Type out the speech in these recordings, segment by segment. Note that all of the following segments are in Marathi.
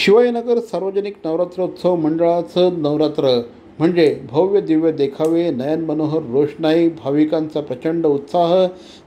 शिवाजीनगर सार्वजनिक नवरात्रोत्सव मंडळाचं नवरात्र म्हणजे भव्य दिव्य देखावे नयन मनोहर रोषणाई भाविकांचा प्रचंड उत्साह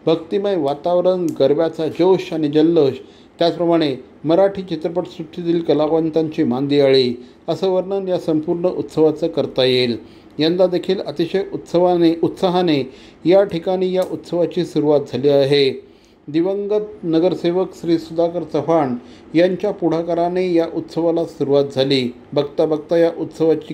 भक्तिमय वातावरण गरब्याचा जोश आणि जल्लोष त्याचप्रमाणे मराठी चित्रपटसृष्टीतील कलावंतांची मांदियाळी असं वर्णन या संपूर्ण उत्सवाचं करता येईल. यंदा देखील अतिशय उत्सवाने उत्साहाने या ठिकाणी या उत्सवाची सुरुवात झाली आहे. दिवंगत नगरसेवक श्री सुधाकर चव्हाण यांच्या पुढाकाराने या उत्सवाला सुरुवात झाली. बघता बघता या उत्सवाची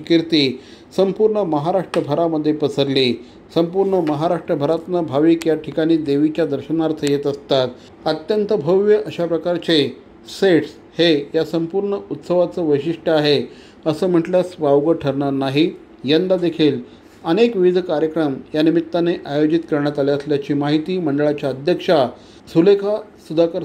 कीर्ती संपूर्ण महाराष्ट्रभरामध्ये पसरली. संपूर्ण महाराष्ट्रभरातनं भाविक या ठिकाणी देवीच्या दर्शनार्थ येत असतात. अत्यंत भव्य अशा प्रकारचे सेट्स हे या संपूर्ण उत्सवाचं वैशिष्ट्य आहे असं म्हटल्यास वावगं ठरणार नाही. यंदा देखील अनेक विविध कार्यक्रम या निमित्ताने आयोजित करण्यात आले असल्याची माहिती मंडळाच्या अध्यक्षा सुलेखा सुधाकर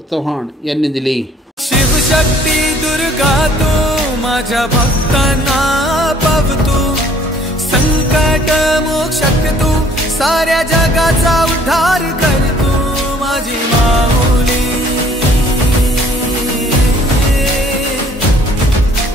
चव्हाण यांनी दिली. शिवशक्ती दुर्गा तू माझ्या भक्तांना पावतू. संकट मोक्षक तू साऱ्या जगाचा उद्धार कर तू माझी माऊली.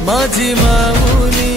माझी माऊली.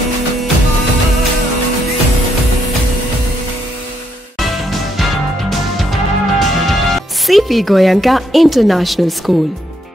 CP Goyanka International School,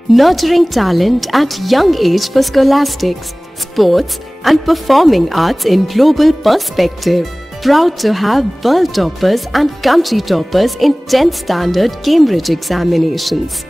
nurturing talent at young age for scholastics, sports, and performing arts in global perspective. Proud to have world toppers and country toppers in 10th standard Cambridge examinations.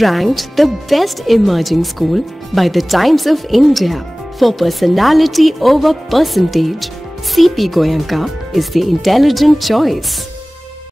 Ranked the best emerging school by the Times of India for personality over percentage. CP Goyanka is the intelligent choice.